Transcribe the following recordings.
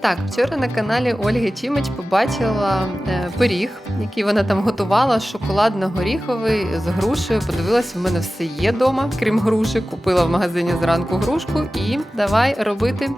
Так, вчора на каналі Ольги Чімич побачила е, пиріг, який вона там готувала, шоколадно-горіховий з грушею. Подивилась, в мене все є вдома, крім груші. Купила в магазині зранку грушку і давай робити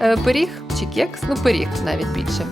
е, пиріг чи кекс, ну пиріг навіть більше.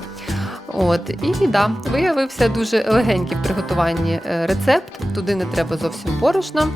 От і да, виявився дуже легенький в приготуванні е, рецепт. Туди не треба зовсім борошна.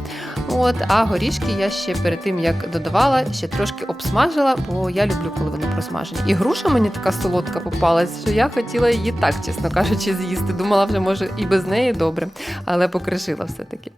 От, а горішки я ще перед тим як додавала, ще трошки обсмажила, бо я люблю, коли вони просмажені. І груша мені така солодка попалась, що я хотіла її так, чесно кажучи, з'їсти. Думала, вже може і без неї добре, але покришила все-таки.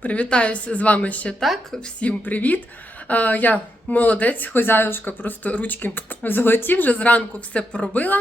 Привітаюся з вами ще так. Всім привіт! Е, Я молодець, хозяюшка, просто ручки золоті, вже зранку все пробила.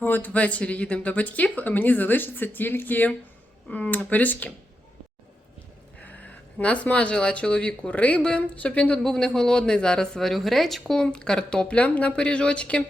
От ввечері їдемо до батьків, мені залишиться тільки пиріжки. Насмажила чоловіку риби, щоб він тут був не голодний. Зараз варю гречку, картопля на пиріжочки.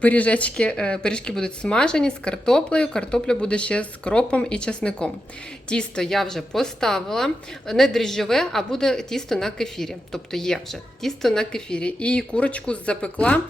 Пиріжечки, е, пиріжки будуть смажені з картоплею. Картопля буде ще з кропом і часником. Тісто я вже поставила. Не дріжджове, а буде тісто на кефірі. Тобто є вже тісто на кефірі. І курочку запекла.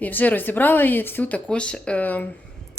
І вже розібрала її всю також. Е-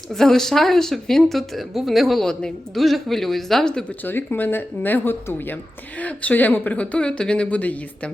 Залишаю, щоб він тут був не голодний. Дуже хвилююсь завжди, бо чоловік в мене не готує. Якщо я йому приготую, то він не буде їсти.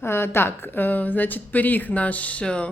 А, так, е, значить, пиріг наш е,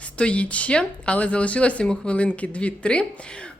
стоїть ще, але залишилось йому хвилинки 2-3.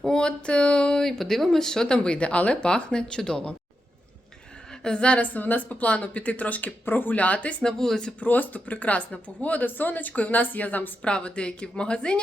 От, е, і подивимось, що там вийде, але пахне чудово. Зараз у нас по плану піти трошки прогулятись. На вулиці просто прекрасна погода, сонечко, і в нас є там справи деякі в магазині.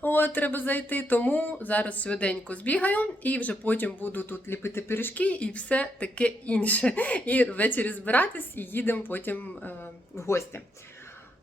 От, треба зайти, тому зараз швиденько збігаю і вже потім буду тут ліпити пиріжки і все таке інше. І ввечері збиратись і їдемо потім е, в гості.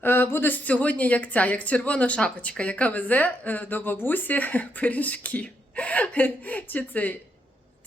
Е, буду сьогодні як ця, як червона шапочка, яка везе е, до бабусі пиріжки. Чи цей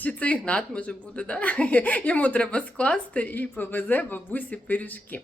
чи це Ігнат може буде, да? йому треба скласти і повезе бабусі пиріжки.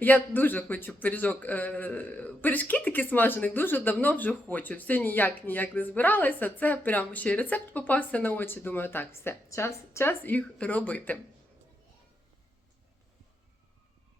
Я дуже хочу пиріжок, е, пиріжки такі смажених дуже давно вже хочу. Все ніяк ніяк не збиралася. Це прямо ще й рецепт попався на очі. Думаю, так, все, час, час їх робити.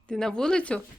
Ти на вулицю?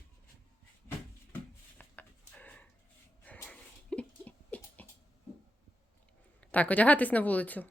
Так, одягатись на вулицю.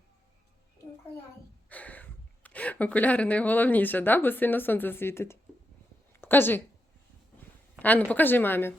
Окуляри найголовніше, да? бо сильно сонце світить. Покажи. А ну покажи мамі.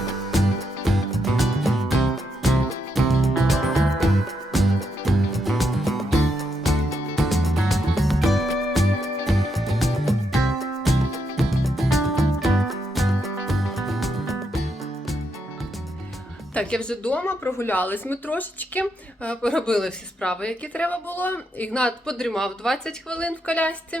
Так, я вже вдома прогулялись ми трошечки, е, поробили всі справи, які треба було. Ігнат подрімав 20 хвилин в колясці,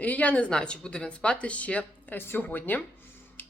і я не знаю, чи буде він спати ще е, сьогодні.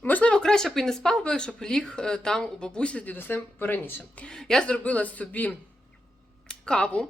Можливо, краще б і не спав би, щоб ліг е, там у бабусі з дідусем пораніше. Я зробила собі каву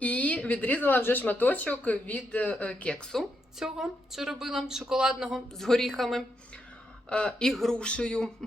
і відрізала вже шматочок від кексу цього, що робила шоколадного з горіхами і грушею.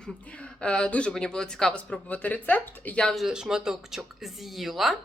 Е, Дуже мені було цікаво спробувати рецепт. Я вже шматочок з'їла.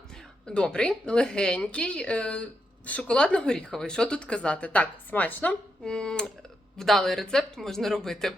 Добрий, легенький, е, шоколадно-горіховий. Що тут казати? Так, смачно. Вдалий рецепт можна робити.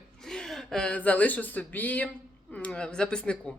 Е, Залишу собі в записнику.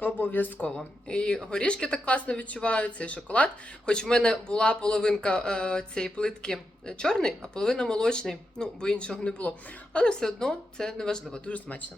Обов'язково. І горішки так класно відчуваються, і шоколад. Хоч в мене була половинка е, цієї плитки чорний, а половина молочний, ну, бо іншого не було. Але все одно це не важливо, дуже смачно.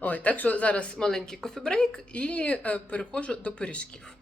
Ой, так що зараз маленький кофебрейк і е, переходжу до пиріжків.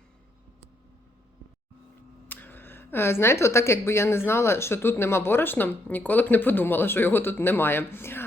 Е, Знаєте, отак, якби я не знала, що тут нема борошна, ніколи б не подумала, що його тут немає.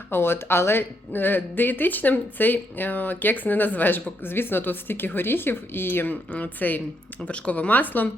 От, але е, дієтичним цей е, кекс не назвеш, бо, звісно, тут стільки горіхів і цей вершкове масло.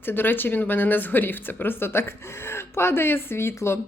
Це, до речі, він в мене не згорів, це просто так падає світло.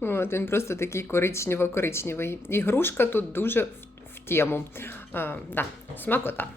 От, він просто такий коричнево-коричневий. І грушка тут дуже в, в тему. А, да, смакота.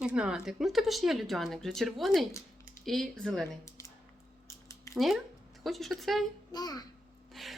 Ігнатик, ну тебе ж є людяник вже червоний і зелений. Ні? Хочеш оцей? Да.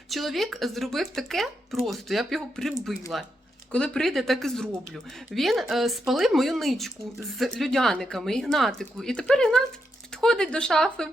Чоловік зробив таке просто, я б його прибила. Коли прийде, так і зроблю. Він е, спалив мою ничку з людяниками, Ігнатику. І тепер Ігнат підходить до шафи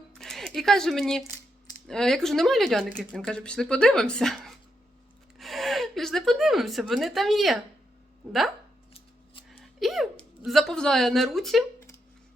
і каже мені: е, я кажу, немає людяників. Він каже, пішли подивимося. Пішли подивимося, вони там є. Да? І заповзає на руці,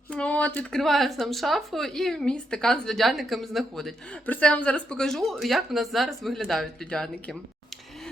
ну, от, відкриває сам шафу і мій стакан з людяниками знаходить. Просто я вам зараз покажу, як у нас зараз виглядають людяники.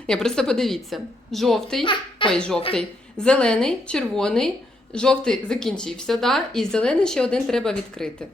Я просто подивіться: жовтий, ой, жовтий, зелений, червоний, жовтий закінчився, да? і зелений ще один треба відкрити.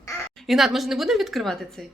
Ігнат, може не будемо відкривати цей?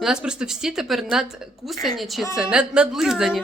У нас просто всі тепер надкусані чи це над, надлизані.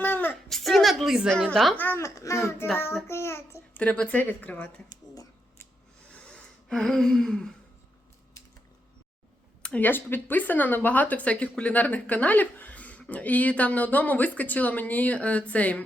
Всі надлизані, да? Мама, М, да, да. Треба це відкривати. Я ж підписана на багато всяких кулінарних каналів, і там на одному вискочила мені е, цей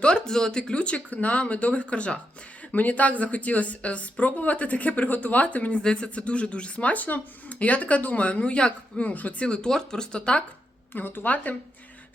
торт Золотий ключик на медових коржах. Мені так захотілося е, спробувати таке приготувати. Мені здається, це дуже-дуже смачно. І я така думаю: ну як, ну що цілий торт просто так готувати.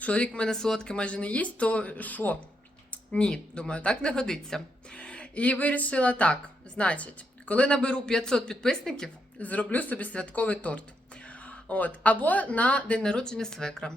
Чоловік в мене солодке майже не їсть, то що? Ні, думаю, так не годиться. І вирішила так: значить, коли наберу 500 підписників, зроблю собі святковий торт. От, або на день народження свекра.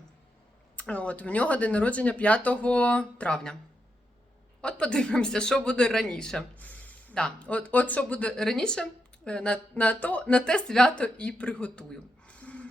От, в нього день народження 5 травня. От подивимося, що буде раніше. Да, от, от що буде раніше, е, на, на, то, на те свято і приготую.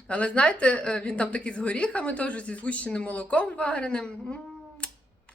Але знаєте, е, він там такий з горіхами, теж зі згущеним молоком вареним. М,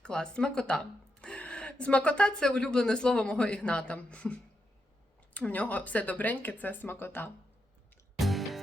Клас, смакота. Смакота це улюблене слово мого Ігната. В нього все добреньке, це смакота.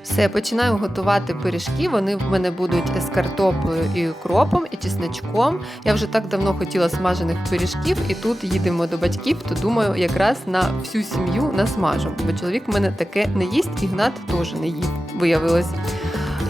Все, починаю готувати пиріжки. Вони в мене будуть з картоплею і кропом, і чесничком. Я вже так давно хотіла смажених пиріжків, і тут їдемо до батьків, то думаю, якраз на всю сім'ю насмажу. Бо чоловік в мене таке не їсть, і гнат теж не їсть, виявилось.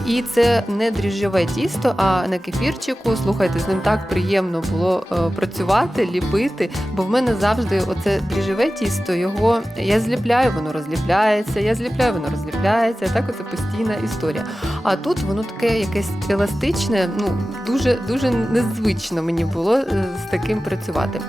І це не дріжджове тісто, а на кефірчику. Слухайте, з ним так приємно було е, працювати, ліпити. Бо в мене завжди оце дріжджове тісто, його я зліпляю, воно розліпляється, я зліпляю, воно розліпляється. Так оце постійна історія. А тут воно таке якесь еластичне, ну дуже дуже незвично мені було е, з таким працювати.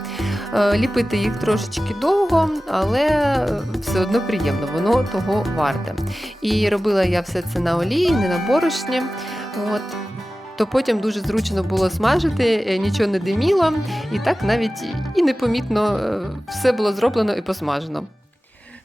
Е, Ліпити їх трошечки довго, але все одно приємно, воно того варте. І робила я все це на олії, не на борошні. От. То потім дуже зручно було смажити, е, нічого не диміло, і так навіть і непомітно е, все було зроблено і посмажено.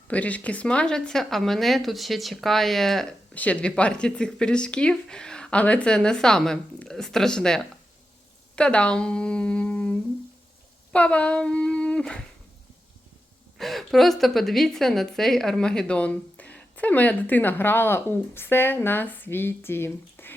Пиріжки смажаться, а мене тут ще чекає ще дві партії цих пиріжків, але це не саме страшне. Та-дам! Па-бам! Просто подивіться на цей Армагеддон. Це моя дитина грала у все на світі.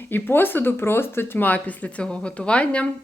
І посуду просто тьма після цього готування.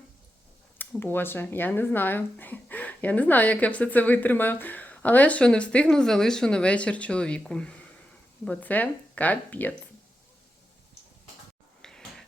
Боже, я не знаю. Я не знаю, як я все це витримаю. Але що не встигну, залишу на вечір чоловіку. Бо це капець.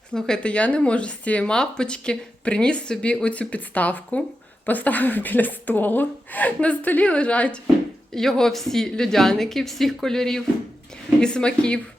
Слухайте, я не можу з цієї мавпочки приніс собі оцю підставку, поставив біля столу. На столі лежать його всі льодяники всіх кольорів і смаків.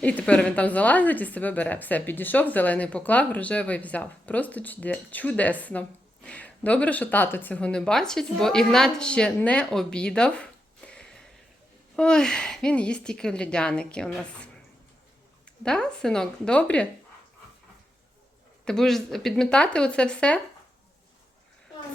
І тепер він там залазить і себе бере. Все, підійшов, зелений поклав, рожевий взяв. Просто чудесно. Добре, що тато цього не бачить, бо Ігнат ще не обідав. Ой, він їсть тільки льодяники у нас. Да, синок, добре? Ти будеш підмітати оце все?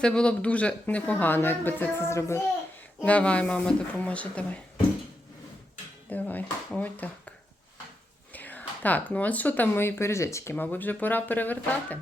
Це було б дуже непогано, якби ти це зробив. Давай, мама допоможе, давай. Давай, ой так. Так, ну а що там мої пиріжечки? Мабуть, вже пора перевертати.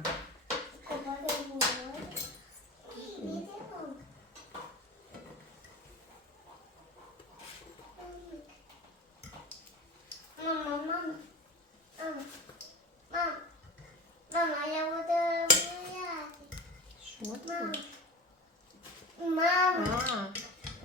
Мама, А,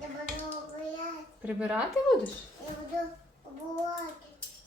я буду гуляти, прибирати будеш?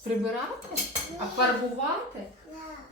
Прибирати? А фарбувати?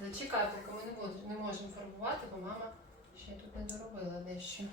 Зачекай, поки ми не можемо фарбувати, бо мама ще тут не доробила дещо.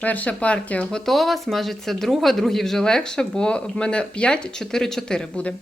Перша партія готова, смажиться друга, другій вже легше, бо в мене 5-4-4 буде.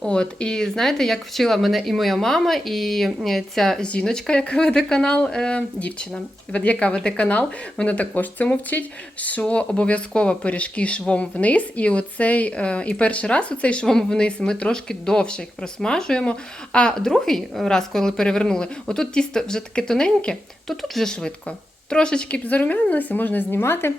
От, і знаєте, як вчила мене і моя мама, і е, ця жіночка, яка веде канал, е, дівчина, яка веде канал, вона також цьому вчить, що обов'язково пиріжки швом вниз, і оцей, е, і перший раз оцей швом вниз ми трошки довше їх просмажуємо. А другий раз, коли перевернули, отут тісто вже таке тоненьке, то тут вже швидко. Трошечки зарум'янилися, можна знімати,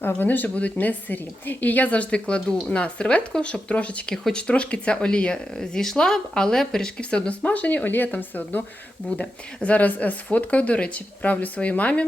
вони вже будуть не сирі. І я завжди кладу на серветку, щоб трошечки, хоч трошки ця олія е, зійшла, але пиріжки все одно смажені, олія там все одно буде. Зараз е, сфоткаю, до речі, відправлю своїй мамі.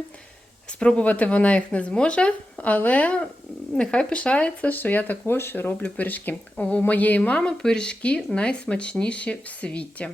Спробувати вона їх не зможе, але нехай пишається, що я також роблю пиріжки. У моєї мами пиріжки найсмачніші в світі.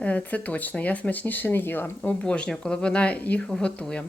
Е, Це точно, я смачніше не їла. Обожнюю, коли вона їх готує.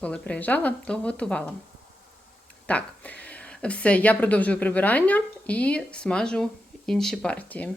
Коли приїжджала, то готувала. Так, все, я продовжую прибирання і смажу інші партії.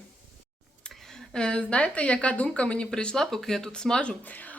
Е, Знаєте, яка думка мені прийшла, поки я тут смажу?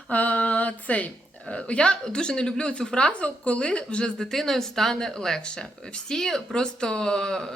А, цей. е, Я дуже не люблю цю фразу, коли вже з дитиною стане легше. Всі просто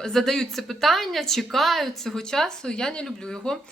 задають це питання, чекають цього часу. Я не люблю його.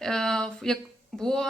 Е, як, бо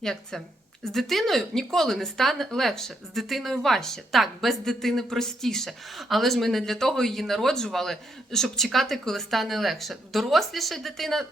як це? З дитиною ніколи не стане легше, з дитиною важче. Так, без дитини простіше. Але ж ми не для того її народжували, щоб чекати, коли стане легше. Доросліша дитина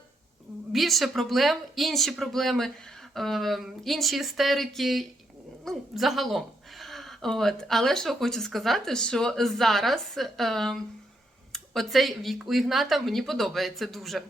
більше проблем, інші проблеми, е, інші істерики, ну, загалом. От. Але що хочу сказати, що зараз е, оцей вік у Ігната мені подобається дуже.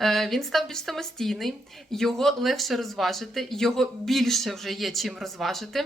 Е, Він став більш самостійний, його легше розважити, його більше вже є чим розважити.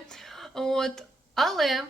От. Але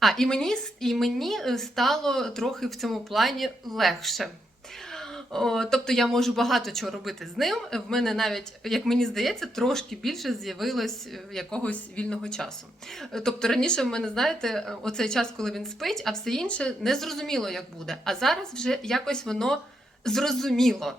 а, і мені, і мені е, стало трохи в цьому плані легше. О, тобто я можу багато чого робити з ним. В мене навіть, як мені здається, трошки більше з'явилось е, якогось вільного часу. Тобто раніше в мене, знаєте, оцей час, коли він спить, а все інше не зрозуміло, як буде. А зараз вже якось воно зрозуміло.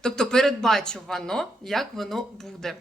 Тобто передбачувано, як воно буде.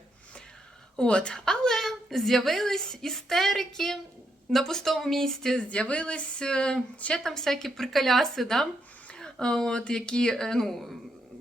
От, але з'явились істерики на пустому місці, з'явились е, ще там всякі приколяси, да? От, які, е, ну,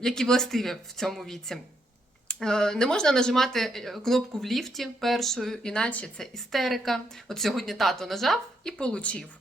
які властиві в цьому віці. Е, Не можна нажимати кнопку в ліфті першою, іначе це істерика. От сьогодні тато нажав і получив.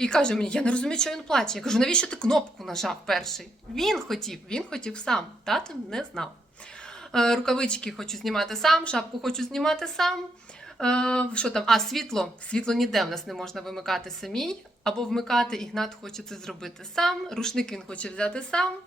І каже мені: я не розумію, що він плаче. Я кажу, навіщо ти кнопку нажав перший? Він хотів, він хотів сам. Тато не знав. Е, Рукавички хочу знімати сам, шапку хочу знімати сам. Е, Що там? А, світло. Світло ніде в нас не можна вимикати самій або вмикати. Ігнат хоче це зробити сам. Рушник він хоче взяти сам.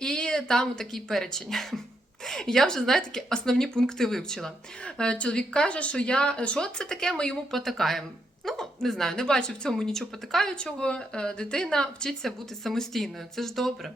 І там такий перечень. Я вже знаю такі основні пункти вивчила. Е, Чоловік каже, що я що це таке, ми йому потакаємо. Ну, не знаю, не бачу в цьому нічого потакаючого. Е, Дитина вчиться бути самостійною. Це ж добре.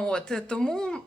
От, е, тому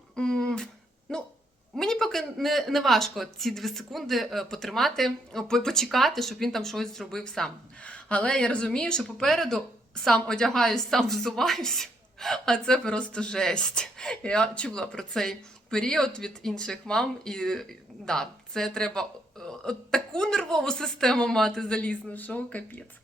ну, мені поки не, не важко ці дві секунди е, потримати, почекати, щоб він там щось зробив сам. Але я розумію, що попереду сам одягаюсь, сам взуваюсь, а це просто жесть. Я чула про цей період від інших мам, і да, це треба от таку нервову систему мати залізну, що капець.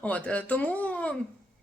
От, е, тому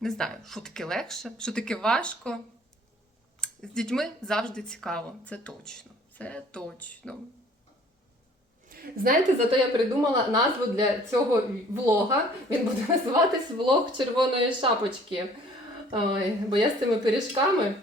не знаю, що таке легше, що таке важко. З дітьми завжди цікаво, це точно. Це точно. Знаєте, зато я придумала назву для цього влога. Він буде називатись Влог червоної шапочки. Ой, бо я з цими пиріжками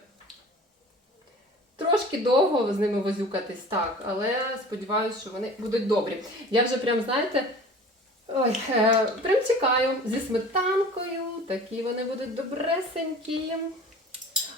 трошки довго з ними возюкатись, так, але сподіваюся, що вони будуть добрі. Я вже прям, знаєте, ой, е, прям чекаю зі сметанкою, такі вони будуть добресенькі.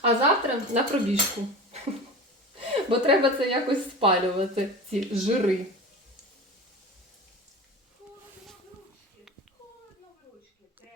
А завтра на пробіжку. Бо треба це якось спалювати, ці жири.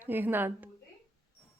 Ігнат,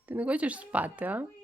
ти не хочеш спати, а?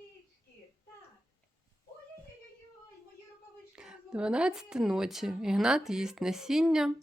12 ночі. Ігнат їсть насіння,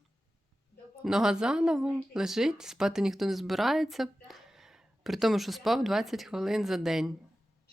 нога за ногу, лежить, спати ніхто не збирається, при тому, що спав 20 хвилин за день.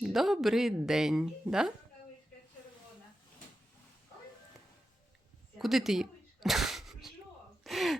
Добрий день, да? Куди ти?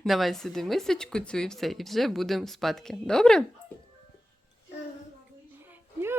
Давай сюди мисочку цю і все, і вже будемо спадки. Добре? Да.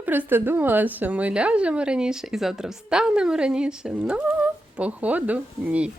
просто думала, що ми ляжемо раніше і завтра встанемо раніше. Ну, походу, ні.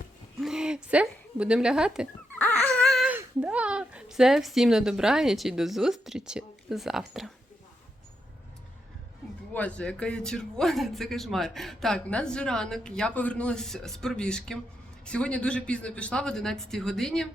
Все, будемо лягати? Да. Все, всім на добраніч і до зустрічі завтра. Боже, яка я червона, це кошмар. Так, у нас вже ранок, я повернулася з пробіжки. Сьогодні дуже пізно пішла в 11 годині.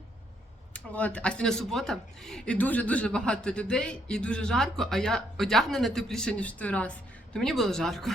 От, а сьогодні субота, і дуже-дуже багато людей, і дуже жарко, а я одягнена тепліше, ніж в той раз. То мені було жарко.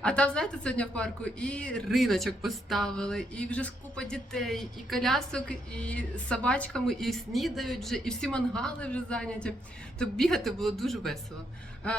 А там, знаєте, сьогодні в парку і риночок поставили, і вже купа дітей, і колясок, і собачками, і снідають вже, і всі мангали вже зайняті. То бігати було дуже весело. Е,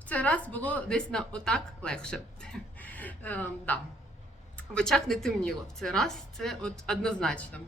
в цей раз було десь на отак легше. Е, да. В очах не темніло в цей раз, це от однозначно.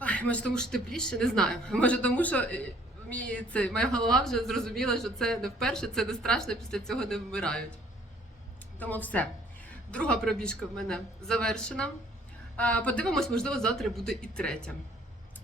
Ой, може, тому що тепліше, не знаю. Може, тому що е, мій, це, моя голова вже зрозуміла, що це не вперше, це не страшно, після цього не вмирають. Тому все. Друга пробіжка в мене завершена. Подивимось, можливо, завтра буде і третя.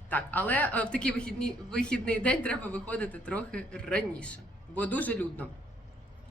Так, але е, в такий вихідний, вихідний день треба виходити трохи раніше, бо дуже людно.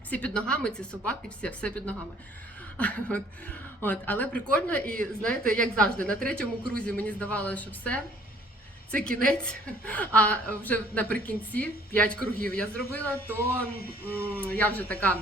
Всі під ногами, ці собаки, все, все під ногами. От. От, але прикольно, і знаєте, як завжди, на третьому крузі мені здавалося, що все, це кінець. А вже наприкінці 5 кругів я зробила, то я вже така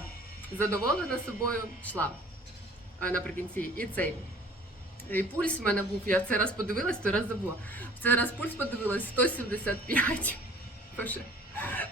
задоволена собою йшла наприкінці. І цей. І пульс в мене був, я це раз подивилась, той раз забула. В цей раз пульс подивилась 175. Боже,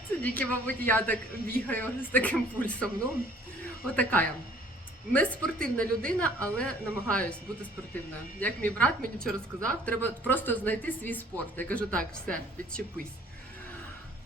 це тільки, мабуть, я так бігаю з таким пульсом. Ну, отака я. Не спортивна людина, але намагаюсь бути спортивною. Як мій брат мені вчора сказав, треба просто знайти свій спорт. Я кажу, так, все, відчепись.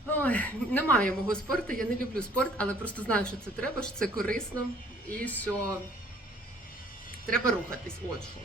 Ой, немає мого спорту, я не люблю спорт, але просто знаю, що це треба, що це корисно і що треба рухатись. От що.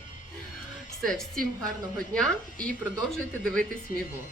Все, всім гарного дня і продовжуйте дивитись мій влог.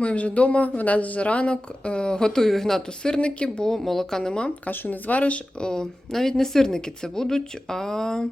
Ми вже вдома, в нас вже ранок. Е, Готую Ігнату сирники, бо молока нема, кашу не звариш. О, навіть не сирники це будуть, а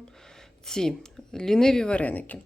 ці ліниві вареники.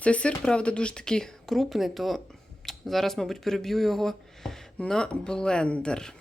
Цей сир, правда, дуже такий крупний, то зараз, мабуть, переб'ю його на блендер.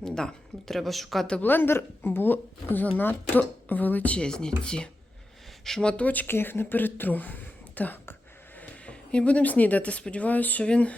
Да, треба шукати блендер, бо занадто величезні ці шматочки, їх не перетру. Так. І будемо снідати. Сподіваюся, що він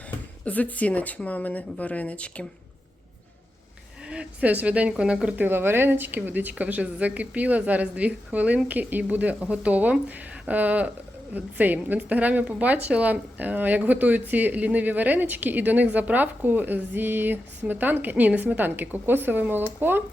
зацінить мамини варенички. Все, швиденько накрутила варенички, водичка вже закипіла. Зараз дві хвилинки і буде готово. Е, Цей, в інстаграмі побачила, е, як готують ці ліниві варенички, і до них заправку зі сметанки, ні, не сметанки, кокосове молоко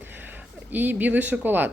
і білий шоколад.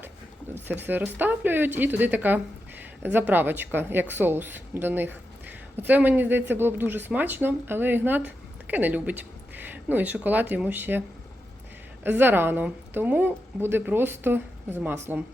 Це все розтаплюють, і туди така заправочка, як соус до них. Оце, мені здається, було б дуже смачно, але Ігнат таке не любить. Ну і шоколад йому ще зарано. Тому буде просто з маслом.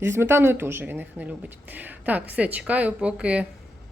Зі сметаною теж він їх не любить. Так, все, чекаю, поки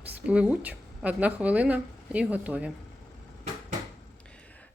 спливуть. Одна хвилина і готові.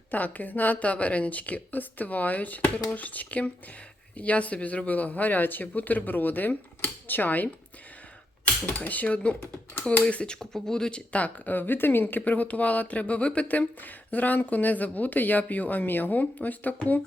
Так, Ігната варенички остивають трошечки. Я собі зробила гарячі бутерброди, чай. Нехай ще одну хвилисочку побудуть. Так, е, вітамінки приготувала, треба випити зранку, не забути. Я п'ю омегу, ось таку.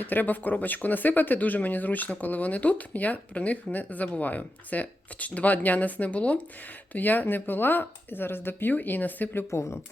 І треба в коробочку насипати. Дуже мені зручно, коли вони тут. Я про них не забуваю. Це два дня нас не було, то я не пила. Зараз доп'ю і насиплю повну.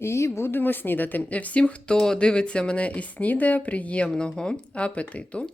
І будемо снідати. Всім, хто дивиться мене і снідає, приємного апетиту.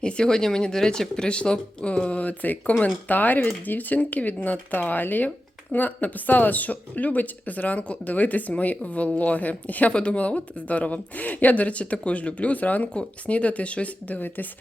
І сьогодні мені, до речі, прийшло е, цей коментар від дівчинки, від Наталі. Вона написала, що любить зранку дивитись мої влоги. Я подумала, от здорово. Я, до речі, також люблю зранку снідати щось дивитись.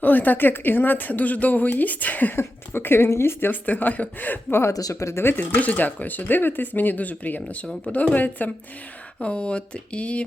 Ой, так як Ігнат дуже довго їсть, поки він їсть, я встигаю багато що передивитись. Дуже дякую, що дивитесь. Мені дуже приємно, що вам подобається. От, і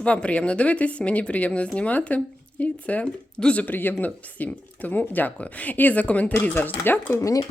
вам приємно дивитись, мені приємно знімати. І це дуже приємно всім. Тому дякую. І за коментарі завжди дякую. Мені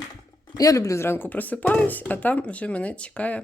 я люблю зранку просипаюсь, а там вже мене чекає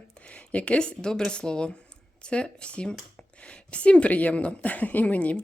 якесь добре слово. Це всім, всім приємно і мені.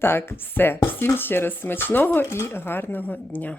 Так, все. Всім ще раз смачного і гарного дня.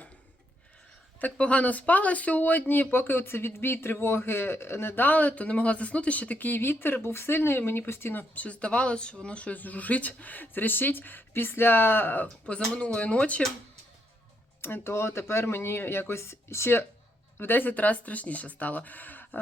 так погано спала сьогодні, поки оце відбій тривоги не дали, то не могла заснути. Ще такий вітер був сильний. Мені постійно щось здавалося, що воно щось жужить, зрішить. Після е, позаминулої ночі, то тепер мені якось ще в 10 разів страшніше стало. Е,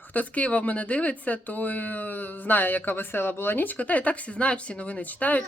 Хто з Києва в мене дивиться, той е, знає, яка весела була нічка. Та і так всі знають, всі новини читають.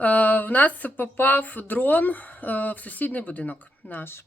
Е, В нас попав дрон е, в сусідній будинок наш.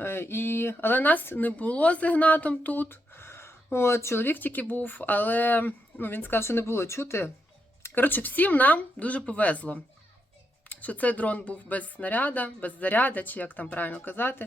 Е, І, але нас не було з Ігнатом тут. От, чоловік тільки був, але ну, він сказав, що не було чути. Коротше, всім нам дуже повезло, що цей дрон був без снаряда, без заряда, чи як там правильно казати.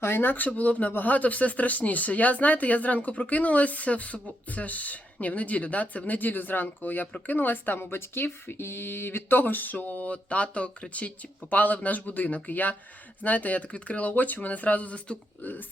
А інакше було б набагато все страшніше. Я, знаєте, я зранку прокинулася в суботу. Це ж ні, в неділю, да? Це в неділю зранку я прокинулась там у батьків, і від того, що тато кричить, попали в наш будинок. І я, знаєте, я так відкрила очі, в мене зразу застук...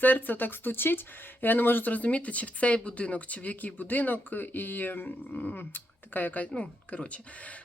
серце так стучить. і Я не можу зрозуміти, чи в цей будинок, чи в який будинок. І така яка, ну, коротше.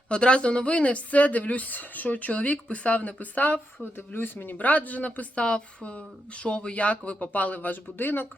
Одразу новини, все, дивлюсь, що чоловік писав, не писав. Дивлюсь, мені брат вже написав, що ви, як ви попали в ваш будинок.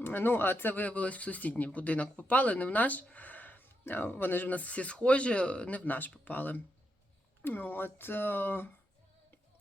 Ну, а це виявилось в сусідній будинок попали, не в наш. Е, Вони ж в нас всі схожі, не в наш попали. Ну, От, е,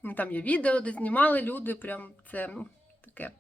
ну, там є відео, де знімали люди, прям це ну, таке.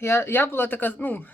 Я, я була така, ну,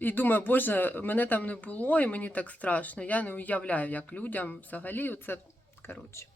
і думаю, боже, мене там не було, і мені так страшно. Я не уявляю, як людям взагалі це коротше.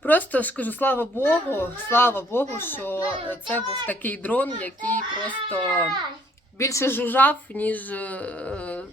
Просто ж кажу, слава Богу, слава Богу, що це був такий дрон, який просто більше жужжав, ніж е,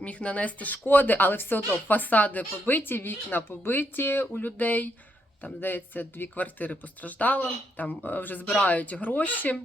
міг нанести шкоди, але все одно фасади побиті, вікна побиті у людей. Там, здається, дві квартири постраждало. Там е, вже збирають гроші.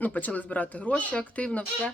Ну, почали збирати гроші активно, все.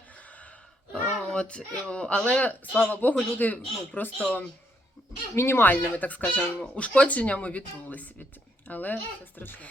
Е, От, але слава Богу, люди ну, просто мінімальними, так скажемо, ушкодженнями відбулися від. Але це страшно.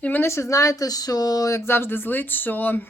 І мене ще знаєте, що як завжди злить, що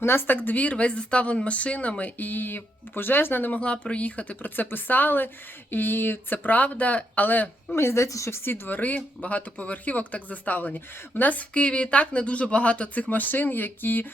у нас так двір весь заставлений машинами, і пожежна не могла проїхати. Про це писали, і це правда. Але ну, мені здається, що всі двори багатоповерхівок так заставлені. У нас в Києві і так не дуже багато цих машин, які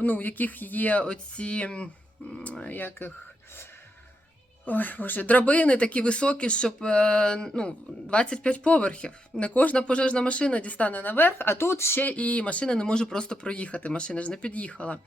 ну, яких є оці м, як їх, Ой, боже, драбини такі високі, щоб е, ну, 25 поверхів. Не кожна пожежна машина дістане наверх, а тут ще і машина не може просто проїхати. Машина ж не під'їхала.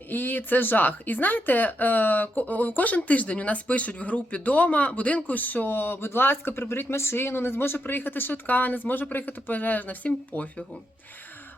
І це жах. І знаєте, е, кожен тиждень у нас пишуть в групі дома будинку, що, будь ласка, приберіть машину, не зможе приїхати швидка, не зможе приїхати пожежна, всім пофігу.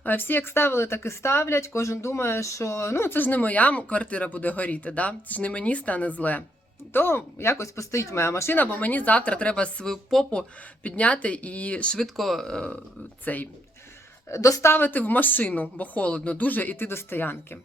Е, Всі як ставили, так і ставлять. Кожен думає, що ну це ж не моя квартира буде горіти, да? це ж не мені стане зле. То якось постоїть моя машина, бо мені завтра треба свою попу підняти і швидко е, цей доставити в машину, бо холодно, дуже іти до стоянки.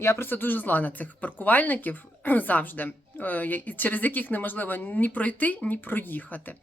Я просто дуже зла на цих паркувальників завжди, е, через яких неможливо ні пройти, ні проїхати.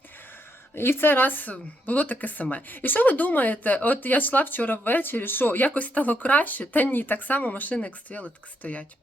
І в цей раз було таке саме. І що ви думаєте? От я йшла вчора ввечері, що якось стало краще? Та ні, так само машини, як стояли, так стоять.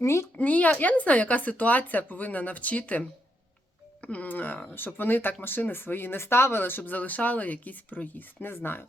Ні, ні, я, не знаю, яка ситуація повинна навчити, е, щоб вони так машини свої не ставили, щоб залишали якийсь проїзд. Не знаю.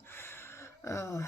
Е,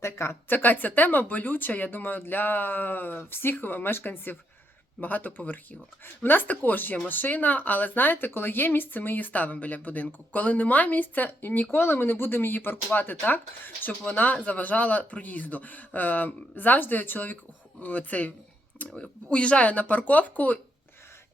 Така, така ця тема болюча, я думаю, для всіх мешканців багатоповерхівок. У нас також є машина, але знаєте, коли є місце, ми її ставимо біля будинку. Коли немає місця, ніколи ми не будемо її паркувати так, щоб вона заважала проїзду. Е, Завжди чоловік цей уїжджає на парковку.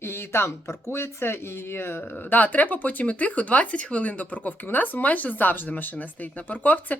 І там паркується, і е, да, треба потім іти 20 хвилин до парковки. У нас майже завжди машина стоїть на парковці.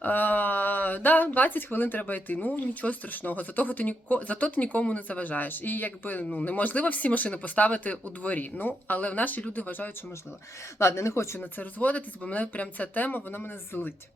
А, да, 20 хвилин треба йти. Ну нічого страшного. Зато ти ніко, зато ти нікому не заважаєш. І якби ну неможливо всі машини поставити у дворі. Ну але наші люди вважають, що можливо. Ладно, не хочу на це розводитись, бо мене прям ця тема вона мене злить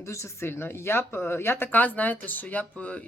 дуже сильно. Я б е, я така, знаєте, що я б.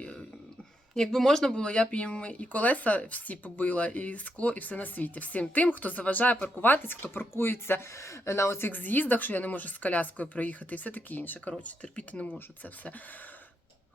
Е, Якби можна було, я б їм і колеса всі побила, і скло, і все на світі. Всім тим, хто заважає паркуватись, хто паркується на оцих з'їздах, що я не можу з коляскою проїхати, і все таке інше. Коротше, терпіти не можу це все.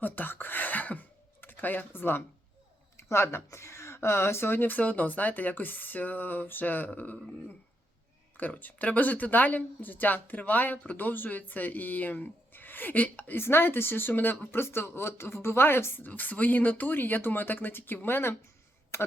Отак. Така я зла. Ладно. Е, Сьогодні все одно, знаєте, якось е, вже. е, коротше, треба жити далі. Життя триває, продовжується і. І, і знаєте, ще, що мене просто от вбиває в, в своїй натурі, я думаю, так не тільки в мене.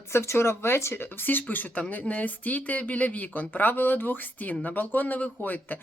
Це вчора ввечері. Всі ж пишуть там: не, не стійте біля вікон, правила двох стін, на балкон не виходьте,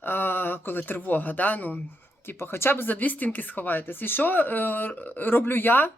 а, коли тривога, да? ну, типу, хоча б за дві стінки сховайтесь. І що е, роблю я?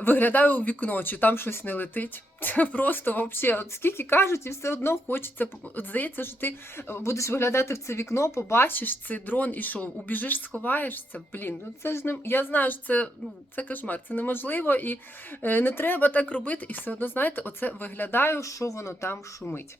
Виглядаю у вікно, чи там щось не летить. Це просто взагалі, от скільки кажуть, і все одно хочеться. Здається, що ти будеш виглядати в це вікно, побачиш цей дрон і що, убіжиш, сховаєшся. Блін, ну це ж не я знаю, що це ну це кошмар, це неможливо і е, не треба так робити. І все одно, знаєте, оце виглядаю, що воно там шумить.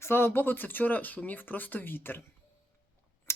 Слава Богу, це вчора шумів просто вітер.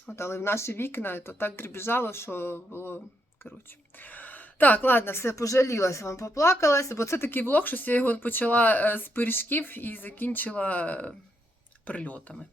От, але в наші вікна то так дребіжало, що було коротше. Так, ладно, все, пожалілась вам, поплакалась, бо це такий влог, що я його почала е, з пиріжків і закінчила е, прильотами.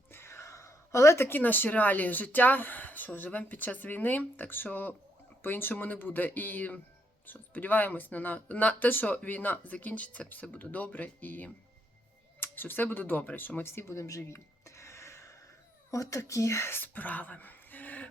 Але такі наші реалії життя, що живемо під час війни, так що по-іншому не буде. І що, сподіваємось на, на, на те, що війна закінчиться, все буде добре і що все буде добре, що ми всі будемо живі. От такі справи.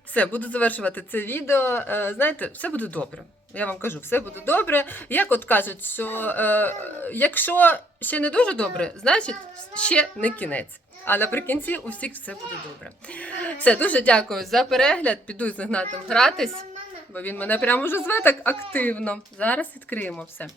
Все, буду завершувати це відео. Е, Знаєте, все буде добре. Я вам кажу, все буде добре. Як от кажуть, що е, якщо ще не дуже добре, значить ще не кінець. А наприкінці у всіх все буде добре. Все, дуже дякую за перегляд. Піду з Ігнатом гратись, бо він мене прямо вже зве так активно. Зараз відкриємо все.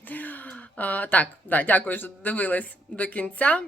А, так, да, дякую, що дивились до кінця.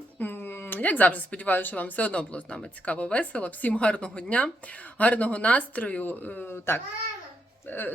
Як завжди, сподіваюся, що вам все одно було з нами цікаво, весело. Всім гарного дня, гарного настрою. Е, Так,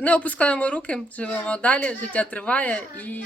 не опускаємо руки, живемо далі, життя триває і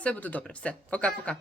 все буде добре. Все, пока-пока.